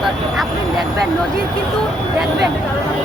তো আপনি দেখবেন নজির কিন্তু দেখবেন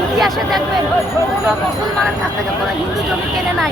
ইতিহাসে দেখবেন। কোনো মুসলমানের কাছ থেকে কোনো হিন্দু জমি কেনে নাই।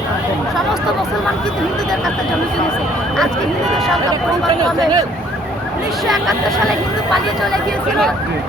সমস্ত মুসলমান কিন্তু হিন্দুদের কাছ থেকে জমি কিনেছে। আজকে হিন্দুদের সংখ্যা পরিমাণ কমে উনিশশো একাত্তর সালে হিন্দু পালিয়ে চলে গিয়েছিল।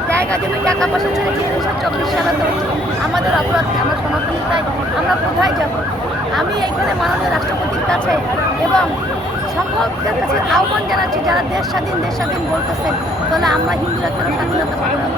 জায়গা জমি টাকা পয়সা ছেড়ে উনিশশো চব্বিশ সালে তো আমাদের অপরাধ? আমরা সনাতনী তাই আমরা কোথায় যাব? আমি এইখানে মাননীয় রাষ্ট্রপতির কাছে এবং সকলের কাছে আহ্বান জানাচ্ছি যারা দেশ স্বাধীন দেশ স্বাধীন বলতেছে, তাহলে আমরা হিন্দুরা কেন স্বাধীনতা পাবো না?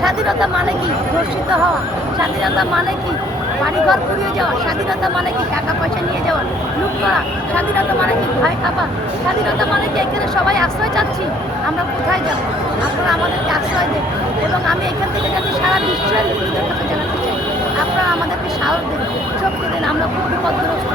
স্বাধীনতা মানে কি? ধর্ষিত হওয়া। স্বাধীনতা মানে কি? বাড়িঘর পুড়িয়ে যাওয়া। স্বাধীনতা মানে কি? টাকা পয়সা নিয়ে যাওয়া, লুট করা। স্বাধীনতা মানে কি? ভয় খাওয়া। স্বাধীনতা মানে কি? এখানে সবাই আশ্রয় চাচ্ছি। আমরা কোথায় যাব? আপনারা আমাদেরকে আশ্রয় দেন। এবং আমি এখান থেকে যাতে সারা বিশ্বের হিন্দুদের কাছে জানাতে চাই, আপনারা আমাদেরকে সাহস দেন। শক্তি দেন আমরা খুব বিপদগ্রস্ত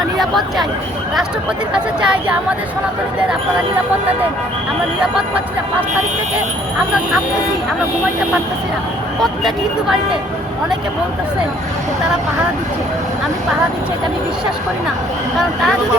আমরা নিরাপদ চাই। রাষ্ট্রপতির কাছে চাই যে আমাদের সনাতনীদের আপনারা নিরাপত্তা দেন। আমরা নিরাপদ পাচ্ছি না। পাঁচ তারিখ থেকে আমরা কাঁপতেছি আমরা ঘুমাইতে পারতেছি না। প্রত্যেক হিন্দু বাড়িতে অনেকে বলতেছে যে তারা পাহারা দিচ্ছে। আমি পাহারা দিচ্ছি এটা আমি বিশ্বাস করি না। কারণ তারা যদি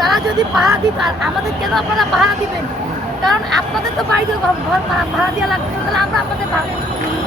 তারা যদি পাহারা দিত আর আমাদের কেন আপনারা পাহারা দিবেন? কারণ আপনাদের তো বাড়িতে ঘর ভাড়া দেওয়া লাগছে তাহলে আমরা আপনাদের ভাড়া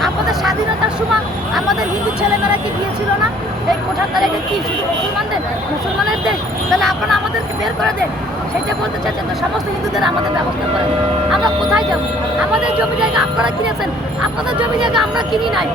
আমাদের স্বাধীনতার সময় আমাদের হিন্দু ছেলেমেয়েরা কি গিয়েছিল না? এই কোঠার তারিখে কি, শুধু মুসলমানদের? মুসলমানের দেশ তাহলে আপনারা আমাদেরকে বের করে দেন। সেটা বলতে চাচ্ছেন তো সমস্ত হিন্দুদের আমাদের ব্যবস্থা করে দেন। আমরা কোথায় যাব? আমাদের জমি জায়গা আপনারা কিনেছেন। আপনাদের জমি জায়গা আমরা কিনি নাই।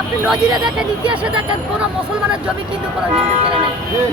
আপনি নজিরে দেখেন, ইতিহাসে দেখেন, কোনো মুসলমানের জমি কিন্তু কোনো হিন্দু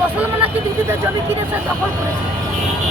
মুসলমানরা কিন্তু হিন্দুদের জমি কিনেছে দখল করেছে?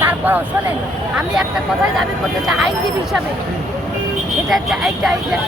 তারপরও শোনেন আমি একটা কথাই দাবি করতে চাই আইনজীবী হিসাবে। এটা একটা এইটা এইটা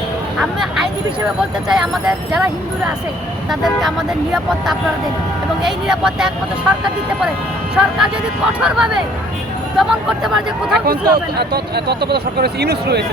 আমি আইনজীবী হিসেবে বলতে চাই আমাদের যারা হিন্দুরা আছে তাদেরকে আমাদের নিরাপত্তা আপনারা দেন। এবং এই নিরাপত্তা একমাত্র সরকার দিতে পারে। সরকার যদি কঠোরভাবে দমন করতে পারে যে কোথাও এখন কিছু হবে তত্ত্বাবধায়ক সরকার রয়েছে ইউনুস রয়েছে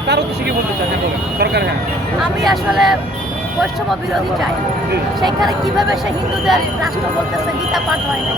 বলতে সরকার হ্যাঁ আমি আসলে বৈষম্য বিরোধী চাই। সেখানে কীভাবে সে হিন্দুদের রাষ্ট্র বলতেছে, গীতা পাঠ হয় না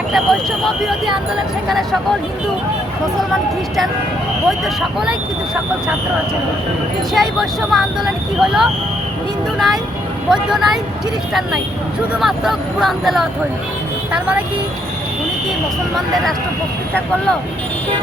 একটা বৈষম্য বিরোধী আন্দোলন, সেখানে সকল হিন্দু, মুসলমান, খ্রিস্টান বৈদ্য সকলেই কিন্তু সকল ছাত্র আছে। সেই বৈষম্য আন্দোলন কি হলো? হিন্দু নাই, বৌদ্ধ নাই, খ্রিস্টান নাই, শুধুমাত্র কোরআন তেলাওয়াত হইল তার মানে কি? উনি কি মুসলমানদের রাষ্ট্র বক্তৃতা করল?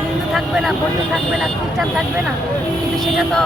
হিন্দু থাকবে না, বৌদ্ধ থাকবে না, খ্রিস্টান থাকবে না? কিন্তু সেটা তো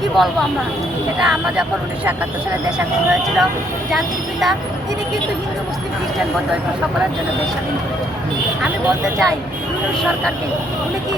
কি বলব আমরা? সেটা আমরা যখন উনিশশো একাত্তর সালে দেশ স্বাধীন হয়েছিল, জাতির পিতা, তিনি কিন্তু হিন্দু, মুসলিম, খ্রিস্টান, বৌদ্ধ সকলের জন্য দেশ স্বাধীন আমি বলতে চাই সরকারকে, উনি কি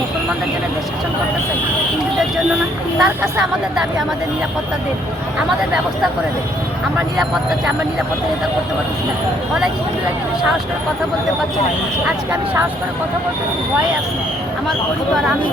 মুসলমানদের জন্য দেশ শাসন করতেছেন? হিন্দুদের জন্য না। তার কাছে আমাদের দাবি, আমাদের নিরাপত্তা দেন, আমাদের ব্যবস্থা করে দেন। আমরা নিরাপত্তা চাই, আমরা নিরাপত্তা নেতা করতে পারছি না। অনেক হিন্দুরা কিন্তু সাহস করে কথা বলতে পারছে না। আজকে আমি সাহস করে কথা বলতে ভয় আছি। আমার পরিবার, আমি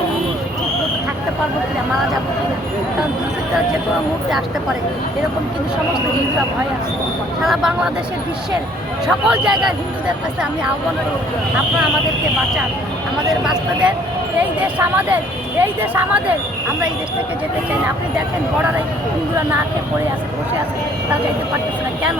থাকতে পারব কিনা, মারা যাব কিনা, কারণ দুর্বৃত্তরা যে কোনো মুহূর্তে আসতে পারে, এরকম কিন্তু সমস্ত হিন্দুরা ভয় আছে। সারা বাংলাদেশের বিশ্বের সকল জায়গায় হিন্দুদের কাছে আমি আহ্বান করব, আপনারা আমাদেরকে বাঁচান। আমাদের বাস্তবের এই দেশ আমাদের, এই দেশ আমাদের। আমরা এই দেশ থেকে যেতে চাই না। আপনি দেখেন, বর্ডারে হিন্দুরা না খেয়ে পড়ে আছে, বসে আছে, তারা যাইতে পারতেছে না। কেন?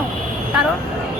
কারণ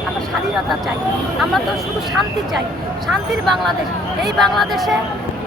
আমরা স্বাধীনতা চাই। আমরা তো শুধু শান্তি চাই। শান্তির বাংলাদেশ। এই বাংলাদেশে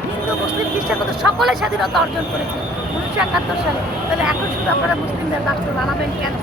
হিন্দু, মুসলিম, খ্রিস্টান কত সকলে স্বাধীনতা অর্জন করেছে উনিশশো একাত্তর সালে। তাহলে এখন শুধু আপনারা মুসলিমদের রাষ্ট্র বানাবেন কেন?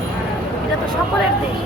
এটা তো সকলের দেশ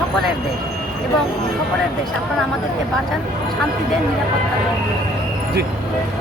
সকলের দেশ এবং সকলের দেশ, আপনারা আমাদেরকে বাঁচান, শান্তি দেন, নিরাপত্তা দেন।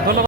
ধন্যবাদ।